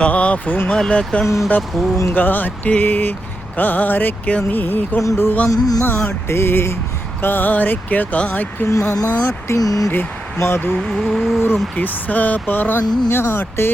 കാഫുമല കണ്ട പൂങ്കാറ്റേ കാരയ്ക്ക നീ കൊണ്ടുവന്നാട്ടേ. കാരയ്ക്ക കായ്ക്കുന്ന നാട്ടിന്റെ മധൂറും കിസ്സ പറഞ്ഞാട്ടേ.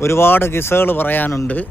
ഒരുപാട് കിസ്സകൾ പറയാനുണ്ട്.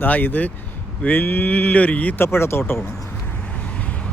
ദാ ഇത് വലിയൊരു ഈത്തപ്പഴത്തോട്ടമാണ്.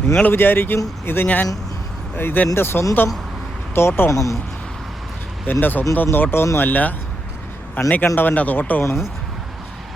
നിങ്ങൾ വിചാരിക്കും ഇത് ഞാൻ ഇതെന്റെ സ്വന്തം തോട്ടമാണെന്ന്. എന്റെ സ്വന്തം തോട്ടമൊന്നുമല്ല. കണ്ണി കണ്ടവന്റെ തോട്ടമാണ്.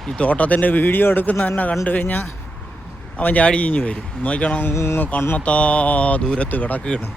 ഈ തോട്ടത്തിന്റെ വീഡിയോ എടുക്കുന്ന തന്നെ കണ്ടു കഴിഞ്ഞാൽ അവൻ ചാടി കഴിഞ്ഞ് വരും. നോക്കണം കണ്ണത്താ ദൂരത്ത് കിടക്കുകയാണ്.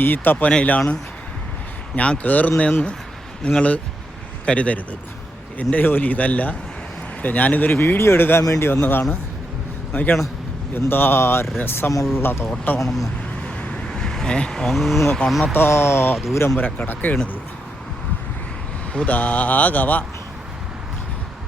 ഈ തപ്പനയിലാണ് ഞാൻ കയറുന്നതെന്ന് നിങ്ങൾ കരുതരുത്. എന്റെ ജോലി ഇതല്ല. ഞാനിതൊരു വീഡിയോ എടുക്കാൻ വേണ്ടി വന്നതാണ്. നോക്കണം എന്താ രസമുള്ള തോട്ടമാണെന്ന്. ഏ ഒന്ന് കണ്ണത്താ ദൂരം വരെ കിടക്കുകയാണിത്. ഉദാകവ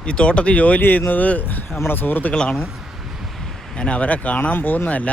ഈ തോട്ടത്തിൽ ജോലി ചെയ്യുന്നത് നമ്മുടെ സുഹൃത്തുക്കളാണ്. ഞാൻ അവരെ കാണാൻ പോകുന്നതല്ല.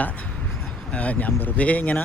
ഞാൻ വെറുതെ ഇങ്ങനെ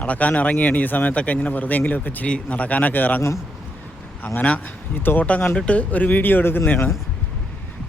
നടക്കാൻ ഇറങ്ങിയാണ്. ഈ സമയത്തൊക്കെ ഇങ്ങനെ വെറുതെ എങ്കിലുമൊക്കെ ഇച്ചിരി നടക്കാനൊക്കെ ഇറങ്ങും. അങ്ങനെ ഈ തോട്ടം കണ്ടിട്ട് ഒരു വീഡിയോ എടുക്കുന്നതാണ്.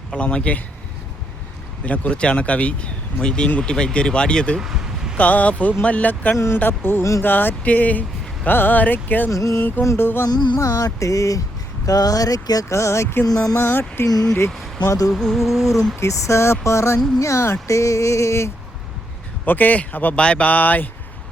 കൊള്ളാം നോക്കിയേ. ഇതിനെക്കുറിച്ചാണ് കവി മൊയ്തീൻ കുട്ടി വൈദ്യർ പാടിയത്. കാപ്പ് മല്ല കണ്ട പൂങ്കാറ്റേ കാരയ്ക്ക നീ കൊണ്ടുവന്നാട്ടെ. കാരയ്ക്ക കായ്ക്കുന്ന നാട്ടിന്റെ മധുപൂറും കിസ്സ പറഞ്ഞാട്ടെ. ഓക്കെ അപ്പോൾ ബൈ ബൈ